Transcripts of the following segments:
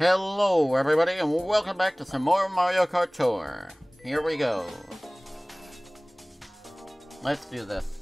Hello everybody and welcome back to some more Mario Kart Tour. Here we go. Let's do this.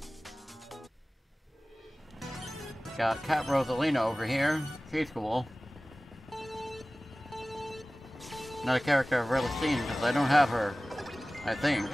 Got Cat Rosalina over here. She's cool. Not a character I've really seen because I don't have her, I think.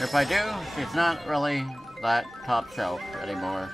If I do, she's not really that top shelf anymore.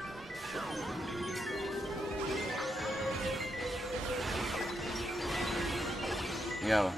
Yo.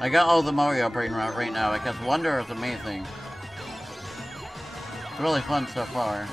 I got all the Mario brain rot right now because Wonder is amazing. It's really fun so far.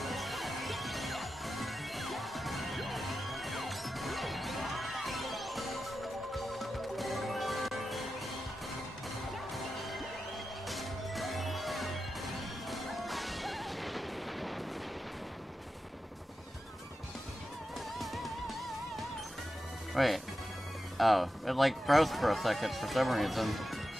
Oh, it like froze for a second for some reason.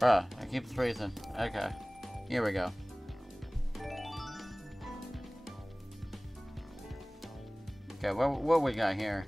Bruh, I keep freezing. Okay. Here we go. Okay, what, what we got here?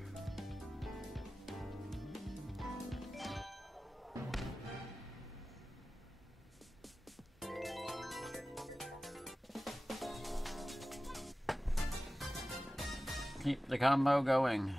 Keep the combo going.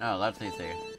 Oh, that's easy.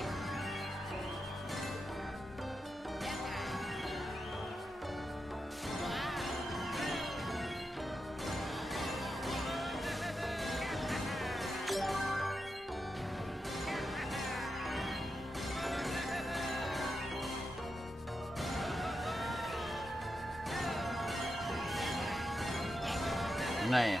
Nice.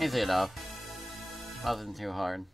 Easy enough. Wasn't too hard.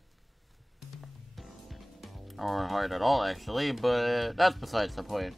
Or hard at all, actually, but uh, that's besides the point.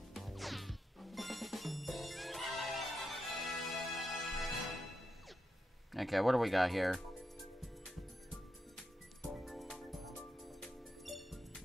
Okay, what do we got here?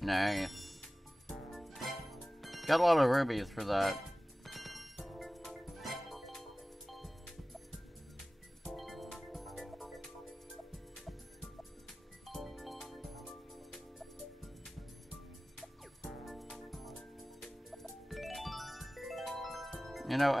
Nice. Got a lot of rubies for that.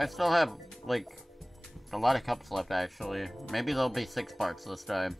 I still have, like, a lot of cups left, actually. Maybe there'll be six parts this time.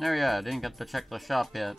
Oh yeah, I didn't get to check the shop yet.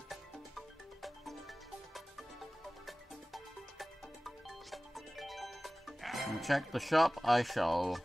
And check the shop I shall.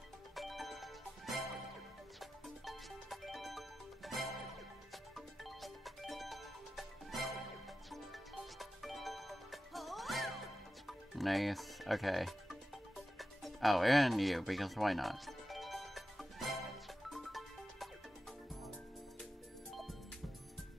Okay. Oh, and you, because why not?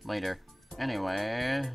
Later. Anyway...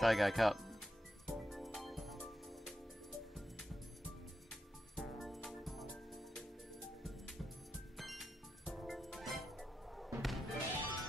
Shy Guy Cup.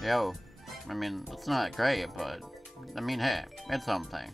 Yo. I mean, it's not great, but... I mean, hey, it's something.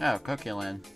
Oh, Cookie Land.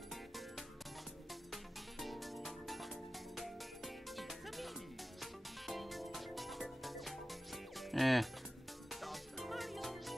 Eh.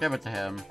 Give it to him.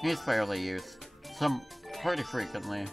He's fairly used. Some pretty frequently.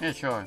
Yeah, sure.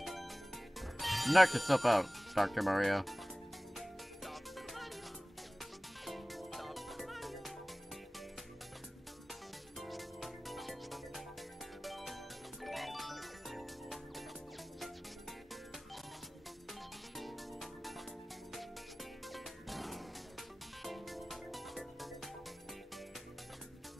Knock yourself out, Dr. Mario.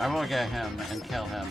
I will get him and kill him.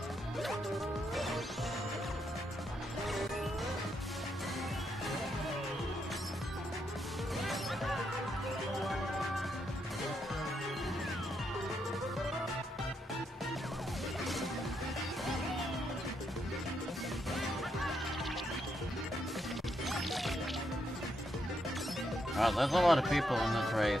A lot of people in this race.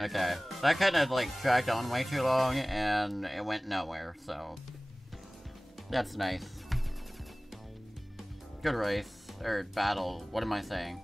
Okay, that kind of like dragged on way too long and it went nowhere, so that's nice. Good race, or battle, what am I saying?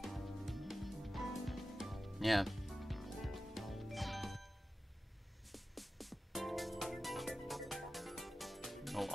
Yeah.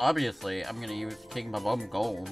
Obviously, I'm gonna use King Bob Gold.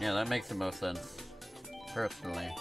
Yeah, that makes the most sense, personally.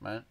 What?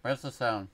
Where's the sound?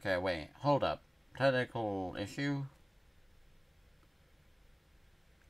Okay, wait, hold up. Technical issue?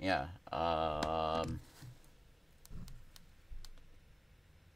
Yeah, um...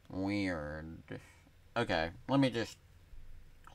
Weird. Okay, let me just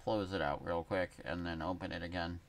close it out real quick and then open it again.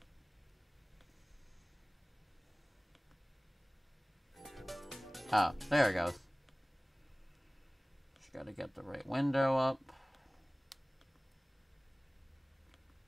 Ah, there it goes. Just gotta get the right window up.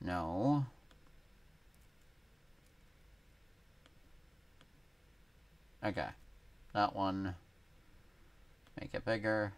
No. Okay. That one. Make it bigger.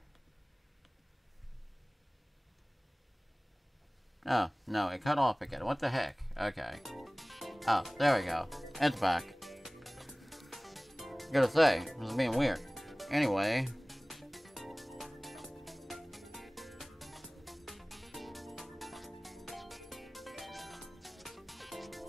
Oh, no, it cut off again. What the heck? Okay. Oh, there we go. It's back. Gotta say, is being weird. Anyway.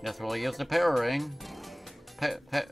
Guess we'll use the power ring. Pa pa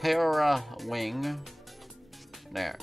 para uh, wing. There.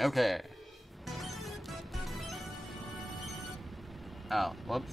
Okay. Oh, whoops.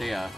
Idea.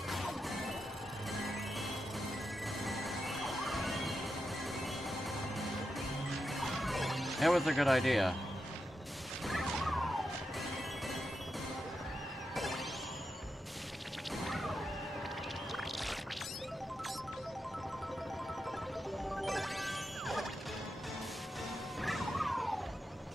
Uh, it was a good idea.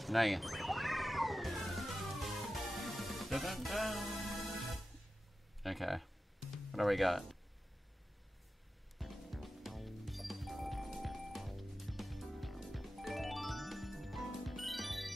Nice. Okay. What do we got?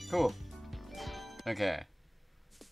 Cool. Okay.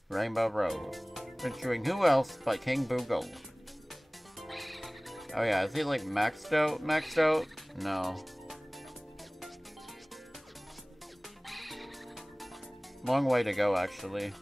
Rainbow Road. Featuring who else but King Boo Gold. Oh yeah, is he like maxed out? Maxed out? No. Long way to go, actually.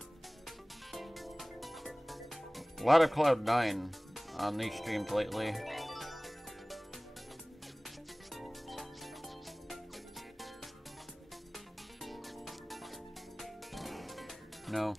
A lot of Cloud9 on these streams lately. No.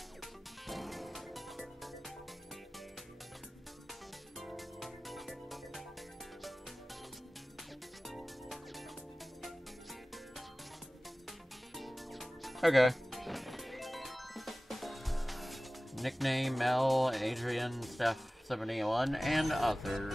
Steph71, and others.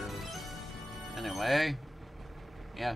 Anyway, yeah.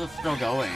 This still going?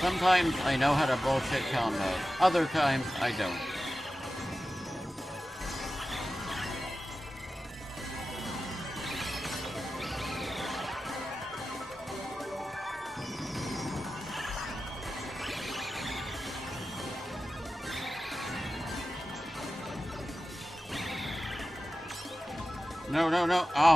Sometimes I know how to bullshit combos, other times I don't.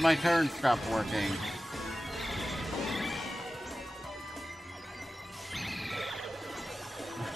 My turn stopped working.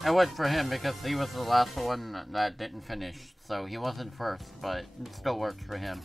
I went for him because he was the last one that didn't finish. So he wasn't first, but it still works for him.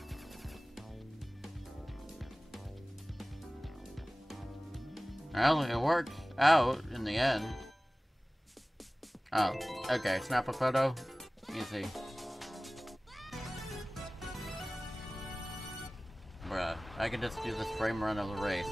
Well, it worked out in the end. Oh, okay. Snap a photo. Easy. I can just do this frame run of the race.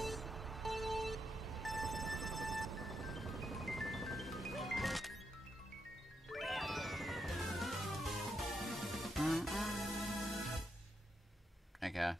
Okay.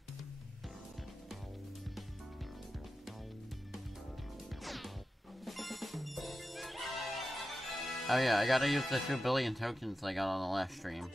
Oh yeah, I gotta use the 2 billion tokens I got on the last stream.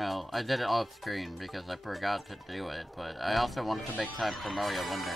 Well, I did it off screen because I forgot to do it, but I also wanted to make time for Mario Wonder.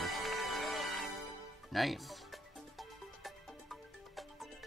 Nice.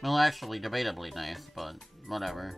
Well, actually, debatably nice, but whatever.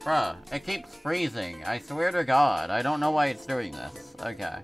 Bruh, it keeps freezing. I swear to god, I don't know why it's doing this. Okay.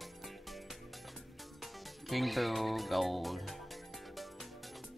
King Boo Gold.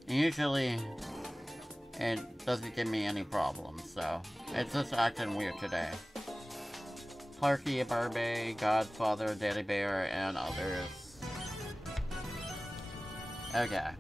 Usually, it doesn't give me any problems, so it's just acting weird today. Clarky, Barbie, Godfather, Daddy Bear, and others. Okay.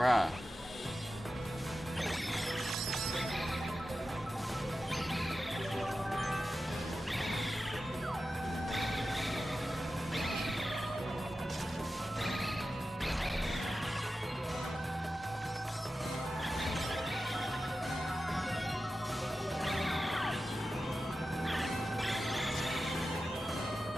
Bruh.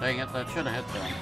Dang it, that should have hit them.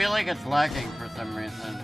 Feel like it's lagging for some reason.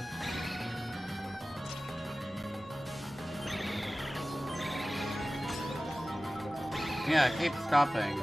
Yeah, keep stopping.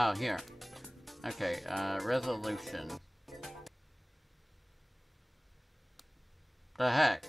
Oh, here. Okay, uh, resolution. The heck?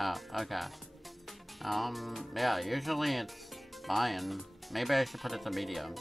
Oh, okay. Um, yeah, usually it's fine. Maybe I should put it to medium.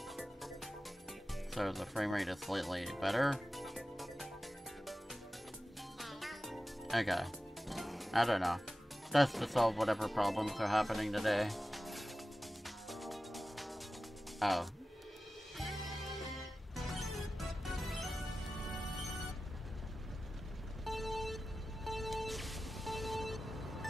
So the frame rate is slightly better. Okay. I don't know. That's to solve whatever problems are happening today. Oh,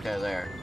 Okay, there.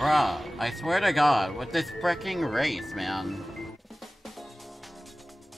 Bruh, I swear to God, with this freaking race, man.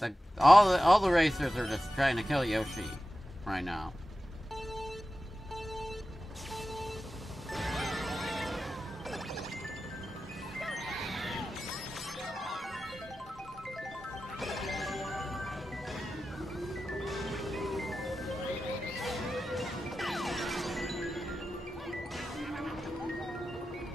The, all the all the racers are just trying to kill Yoshi right now.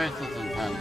Is intense.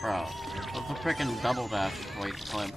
Bro, that's a freaking double dash waste clip.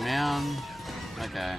Man, okay.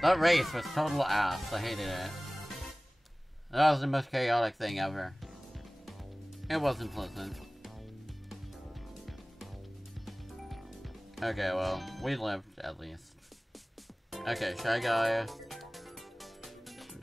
That race was total ass. I hated it. That was the most chaotic thing ever. It wasn't pleasant. Okay, well, we lived, at least. Okay, Shy Guy.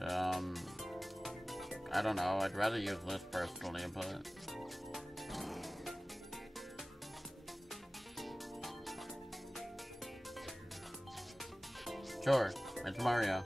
Um... I don't know, I'd rather use this personally, but... Sure, it's Mario.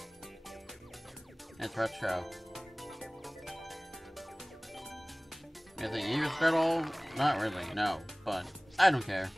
It's retro. Is it all? Not really, no, but I don't care.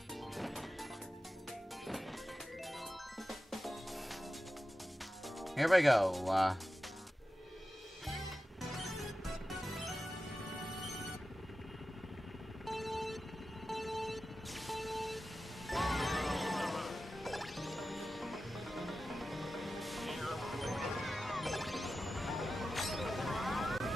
Here we go. Uh,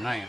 Nice.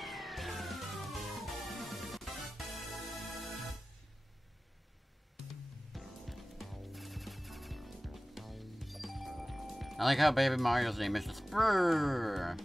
I like how Baby Mario's name is just Brrr.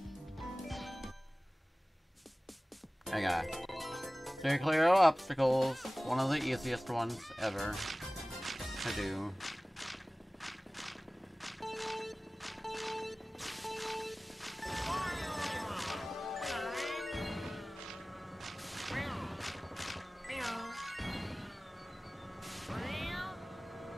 Okay. So you clear obstacles, one of the easiest ones ever to do.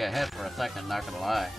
Get hit for a second, not gonna lie.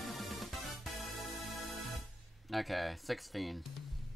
Okay, 16.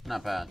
Not bad.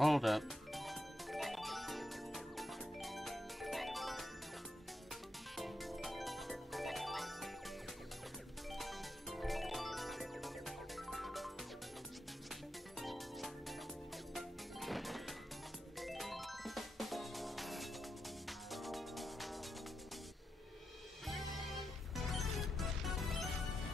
Hold up.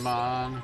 Come on.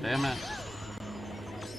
Damn it.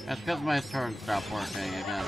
That's because my turn stopped working again.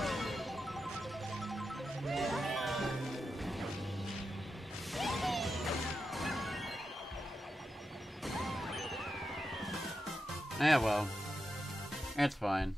Yeah, well. It's fine.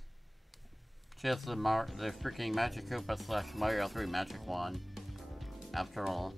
Just the Mar the freaking Magic Koopa slash Mario 3 Magic Wand. After all.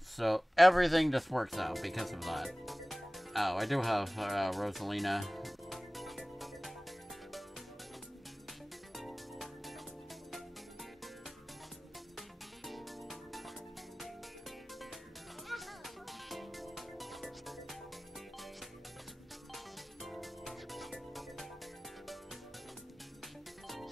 So, everything just works out because of that. Oh, I do have uh, Rosalina.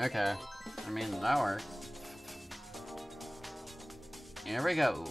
Okay. I mean, that works. Here we go.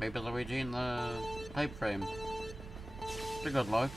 Baby Luigi in the pipe frame. It's a good look.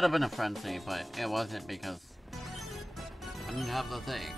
Should have been a frenzy, but it wasn't because I didn't have the thing.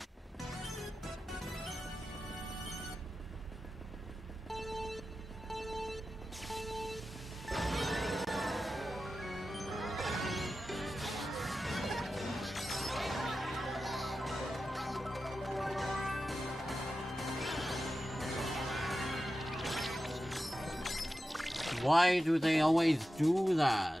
Why do they always do that?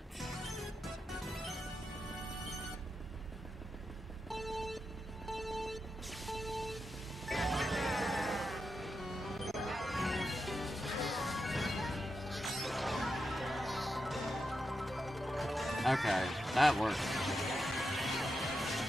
Okay, that works.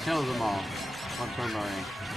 Kill them all. One. I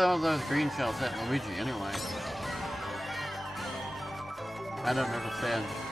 don't those green shells hit Luigi anyway. I don't understand.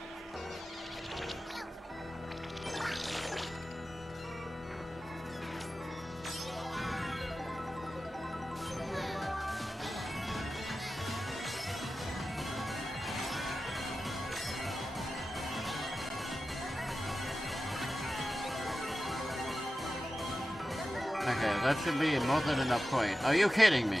Okay, that should be more than enough point. Are you kidding me?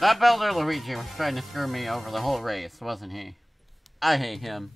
That Bowser Luigi was trying to screw me over the whole race, wasn't he? I hate him.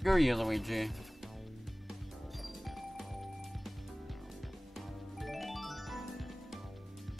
Screw you, Luigi.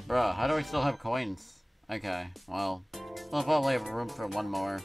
Bruh, how do we still have coins? Okay, well, we'll probably have room for one more.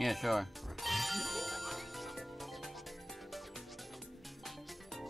Yeah, sure.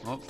Whoops.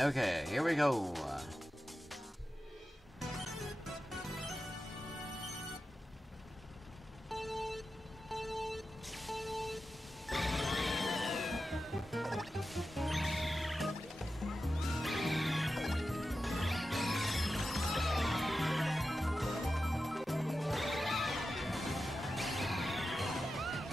Okay, here we go.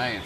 Nice.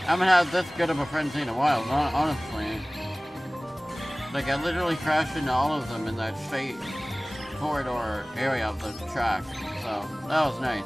I haven't had this good of a frenzy in a while, honestly. Like, I literally crashed into all of them in that straight corridor area of the track. So, that was nice.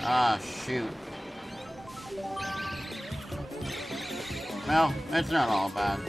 Ah, shoot. Well, it's not all bad.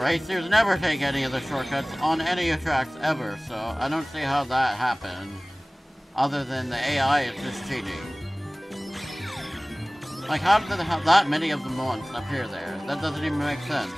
Racers never take any of the shortcuts on any of tracks ever, so I don't see how that happened. Other than the AI is just cheating. Like, how did have that many of them once appear there? That doesn't even make sense.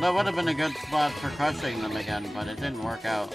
That would have been a good spot for crushing them again, but it didn't work out.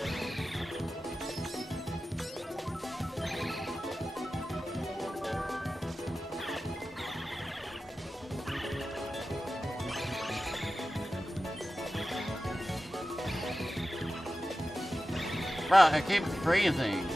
Bro, it keeps freezing.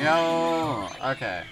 Yo, okay.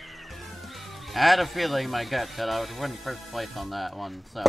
I had a feeling in my gut that I would win first place on that one, so...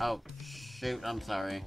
Oh, shoot, I'm sorry.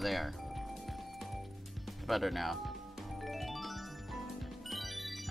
There. Better now.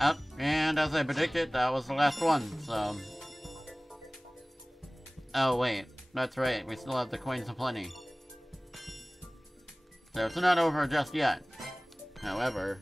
Up, and as I predicted, that was the last one, so... Oh, wait. That's right, we still have the coins aplenty. So it's not over just yet. However,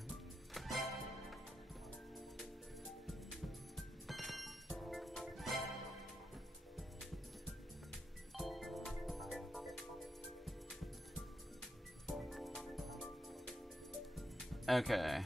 Okay.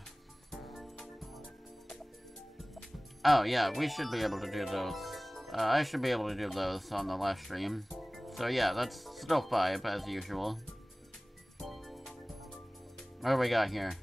Oh, yeah, we should be able to do those. Uh, I should be able to do those on the last stream. So yeah, that's still five, as usual. What do we got here?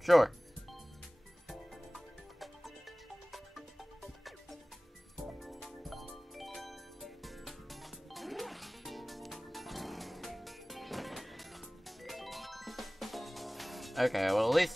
Sure.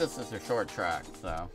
Least this is a short track, so...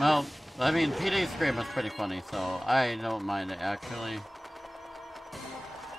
Well, I mean, PD's scream was pretty funny, so I don't mind it, actually.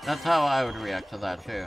That's how I would react to that, too.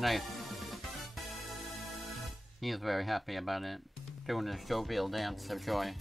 Nice. He is very happy about it. Doing his jovial dance of joy.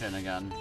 Again.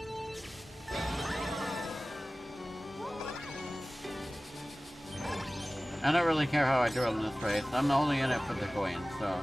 I don't really care how I do in this race. I'm only in it for the coins, so...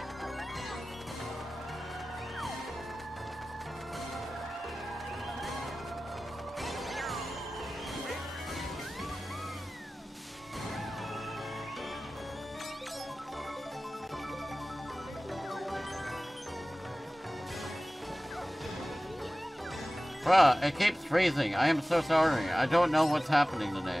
Bruh, it keeps freezing. I am so sorry. I don't know what's happening today.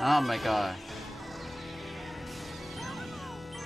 Oh my gosh.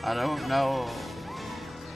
I don't know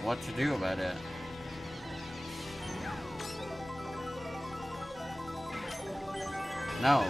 what to do about it. No.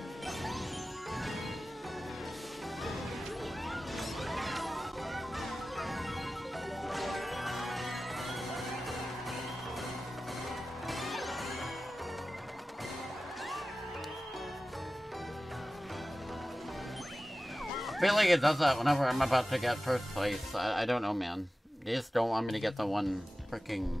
Feel like it does that whenever I'm about to get first place. I, I don't know, man. They just don't want me to get the one freaking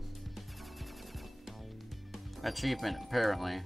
achievement, apparently.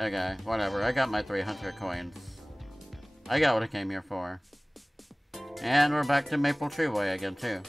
Okay, whatever. I got my 300 coins. I got what I came here for. And we're back to Maple Treeway again, too.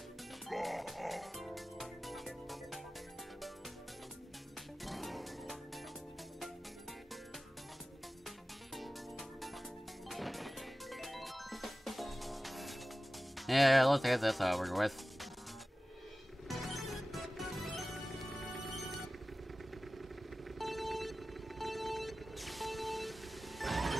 Yeah, let's get this over with.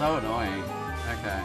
So annoying. Okay.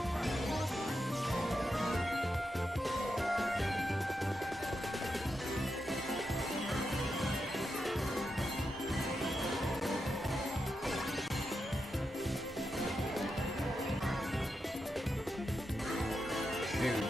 Shoot.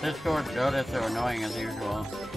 Discord Jodas are annoying as usual.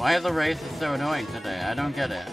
Why are the races so annoying today? I don't get it.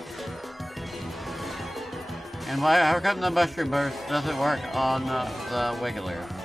And why, how come the Mushroom Burst doesn't work on uh, the Wiggler?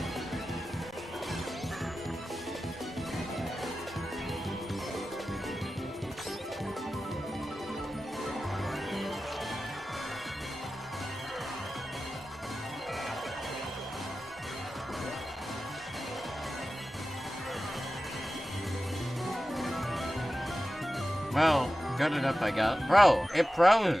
Well, good enough, I guess. Bro, it froze.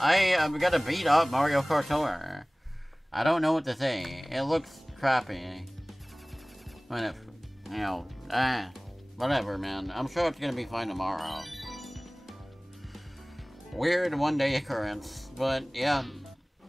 I am gonna beat up Mario Kart Tour. I don't know what to say. It looks crappy. When it, you know, ah, whatever, man. I'm sure it's gonna be fine tomorrow. Weird one-day occurrence, but yeah,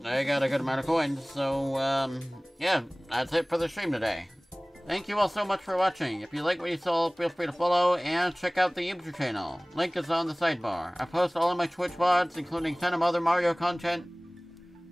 I got a good amount of coins, so, um, yeah, that's it for the stream today. Thank you all so much for watching. If you like what you saw, feel free to follow and check out the YouTube channel. Link is on the sidebar. I post all of my Twitch VODs, including 10 of other Mario content,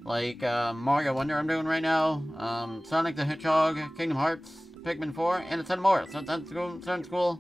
like uh, Mario Wonder I'm doing right now, um, Sonic the Hedgehog, Kingdom Hearts, Pikmin 4, and a ton more. So that's cool, sounds cool.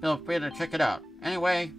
Feel free to check it out. Anyway,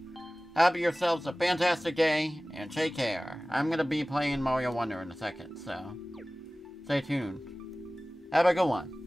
have yourselves a fantastic day, and take care. I'm going to be playing Mario Wonder in a second, so stay tuned. Have a good one.